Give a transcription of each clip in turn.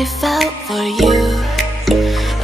I felt for you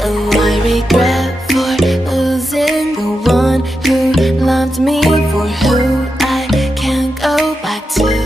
Oh, I regret for losing the one who loved me For who I can't go back to.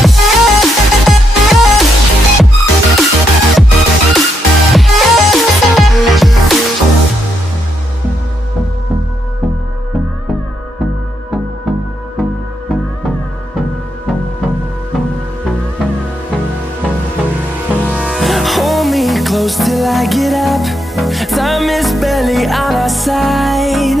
I get up. Time is barely on our side.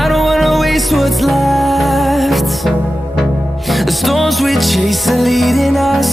I don't wanna waste what's left. The storms we chase are leading us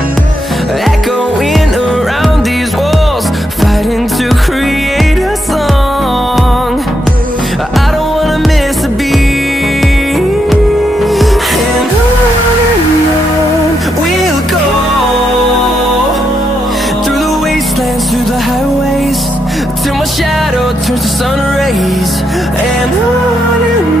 sun rays and on and on